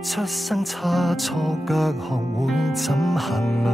出生差错脚，学会怎行路，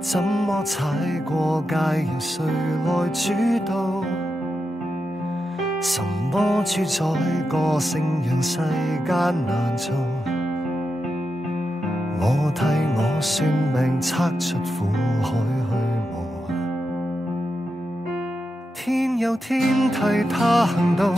怎么踩过界，由谁来主导？什么主宰个性，让世间难做？我替我算命，测出苦海虚无。天有天替他行道，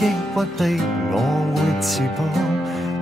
抑郁的我会自保，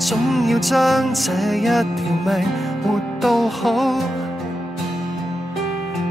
总要将这一条命活到好。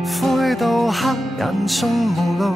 灰到黑，眼中无路，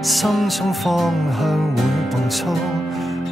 心中方向会暴躁，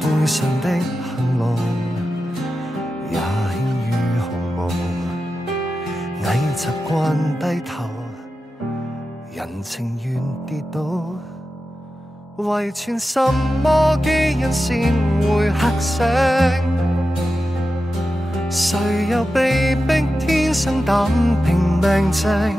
背上的行囊也轻于鸿毛，伪习惯低头，人情愿跌倒。遗传什么基因先会黑醒？谁又被逼天生胆平命正？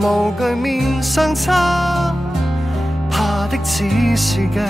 无惧面相差，怕的只是镜。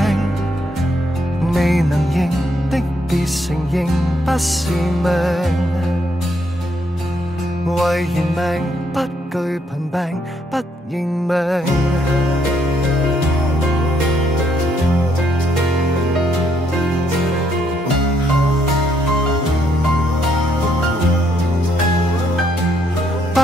未能认的别承认不是命。为完命不惧贫病，不认命。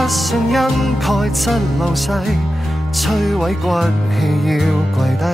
不信因钙质流逝，摧毁骨气要跪低，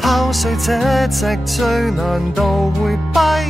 敲碎这脊椎难度会跛，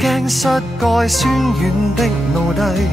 惊膝盖酸软的奴隶，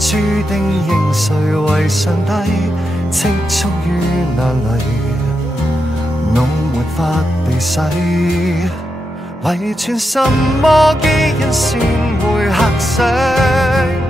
注定认谁为上帝，积蓄于哪里，脑没法被洗，遗传什么基因先会黑醒？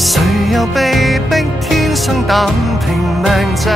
谁又被逼天生胆平命正？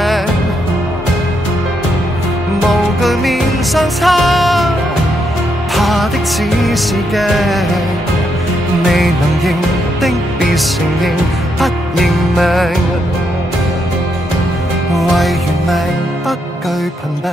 无惧面相差，怕的只是镜。未能认的别承认，不认命。为完命不惧贫病，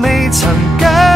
未曾惊。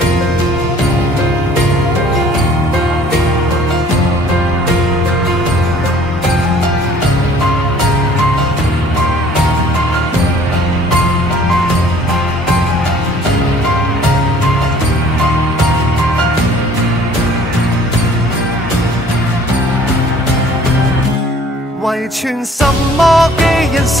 遗传什么基因？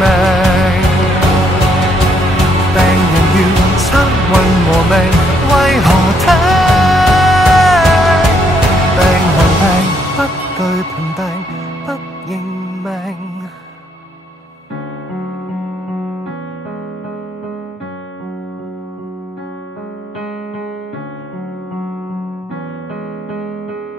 man